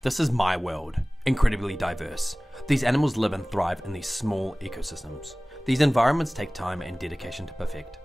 This is my world, incredibly diverse. These animals live and thrive in these small ecosystems. These environments take time and dedication to perfect.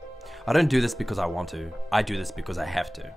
I don't do this because I want to, I do this because I have to.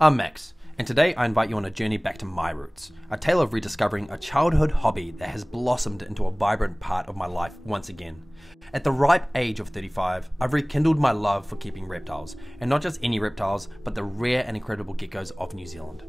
I'm Max, and today I invite you on a journey back to my roots, a tale of rediscovering a childhood hobby that has blossomed into a vibrant part of my life once again. At the ripe age of 35, I've rekindled my love for keeping reptiles, and not just any reptiles, but the rare and incredible geckos of New Zealand.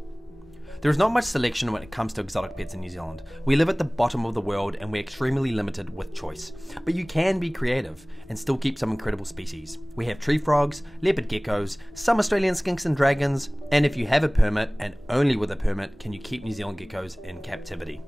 There is not much selection when it comes to exotic pets in New Zealand. We live at the bottom of the world and we're extremely limited with choice. But you can be creative and still keep some incredible species. We have tree frogs, leopard geckos, some Australian skinks and dragons, and if you have a permit, and only with a permit, can you keep New Zealand geckos in captivity.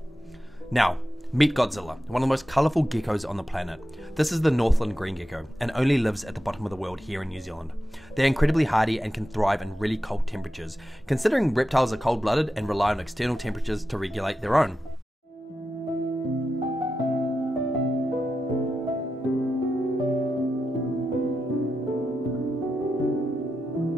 Now, Meet Godzilla, one of the most colourful geckos on the planet. This is the Northland green gecko and only lives at the bottom of the world here in New Zealand. They're incredibly hardy and can thrive in really cold temperatures, considering reptiles are cold blooded and rely on external temperatures to regulate their own.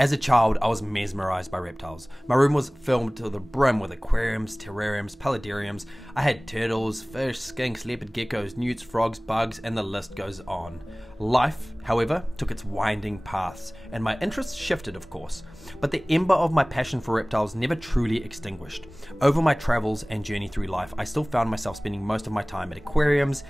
As a child, I was mesmerized by reptiles. My room was filled to the brim with aquariums, terrariums, paludariums. I had turtles, fish, skinks, leopard geckos, newts, frogs, bugs, and the list goes on. Life, however, took its winding paths, and my interests shifted, of course. But the ember of my passion for reptiles never truly extinguished. Over my travels and journey through life, I still found myself spending most of my time at aquariums,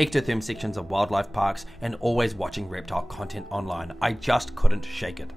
ectotherm sections of wildlife parks, and always watching reptile content online. I just couldn't shake it.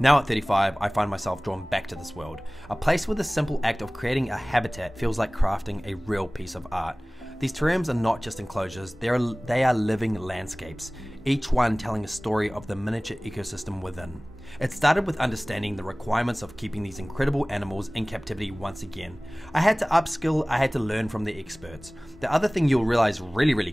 Now at 35, I find myself drawn back to this world, a place where the simple act of creating a habitat feels like crafting a real piece of art. These terrariums are not just enclosures, they are, they are living landscapes, each one telling a story of the miniature ecosystem within. It started with understanding the requirements of keeping these incredible animals in captivity once again. I had to upskill, I had to learn from the experts. The other thing you'll realize really, really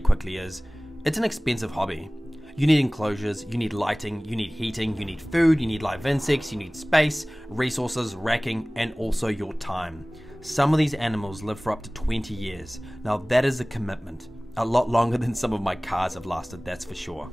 quickly is it's an expensive hobby. You need enclosures, you need lighting, you need heating, you need food, you need live insects, you need space, resources, racking, and also your time. Some of these animals live for up to 20 years. Now that is a commitment. A lot longer than some of my cars have lasted, that's for sure.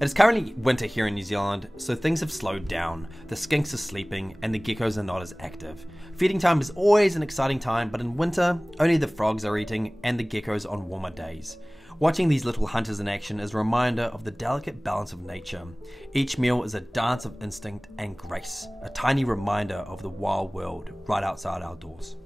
It is currently winter here in New Zealand, so things have slowed down. The skinks are sleeping and the geckos are not as active. Feeding time is always an exciting time, but in winter, only the frogs are eating and the geckos on warmer days. Watching these little hunters in action is a reminder of the delicate balance of nature. Each meal is a dance of instinct and grace, a tiny reminder of the wild world right outside our doors.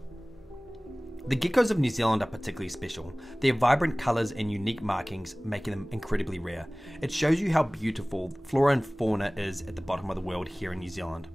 The geckos of New Zealand are particularly special. Their vibrant colours and unique markings making them incredibly rare. It shows you how beautiful flora and fauna is at the bottom of the world here in New Zealand.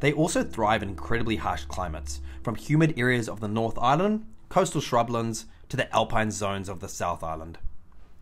They also thrive in incredibly harsh climates, from humid areas of the North Island, coastal shrublands, to the alpine zones of the South Island.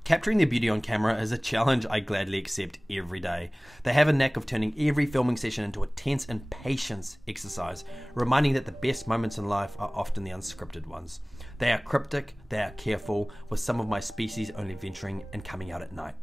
Capturing their beauty on camera is a challenge I gladly accept every day. They have a knack of turning every filming session into a tense and patience exercise, reminding that the best moments in life are often the unscripted ones. They are cryptic, they are careful, with some of my species only venturing and coming out at night.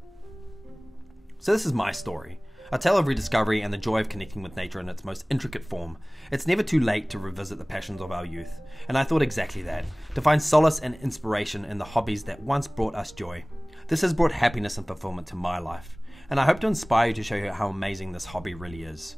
So, this is my story. A tale of rediscovery and the joy of connecting with nature in its most intricate form. It's never too late to revisit the passions of our youth, and I thought exactly that to find solace and inspiration in the hobbies that once brought us joy. This has brought happiness and fulfillment to my life, and I hope to inspire you to show you how amazing this hobby really is.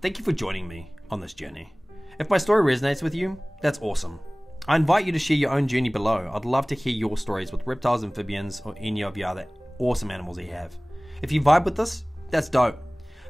Thank you for joining me on this journey. If my story resonates with you, that's awesome. I invite you to share your own journey below. I'd love to hear your stories with reptiles, amphibians, or any of your other awesome animals you have. If you vibe with this, that's dope.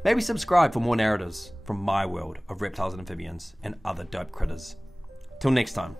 Maybe subscribe for more narratives from my world of reptiles and amphibians and other dope critters. Till next time.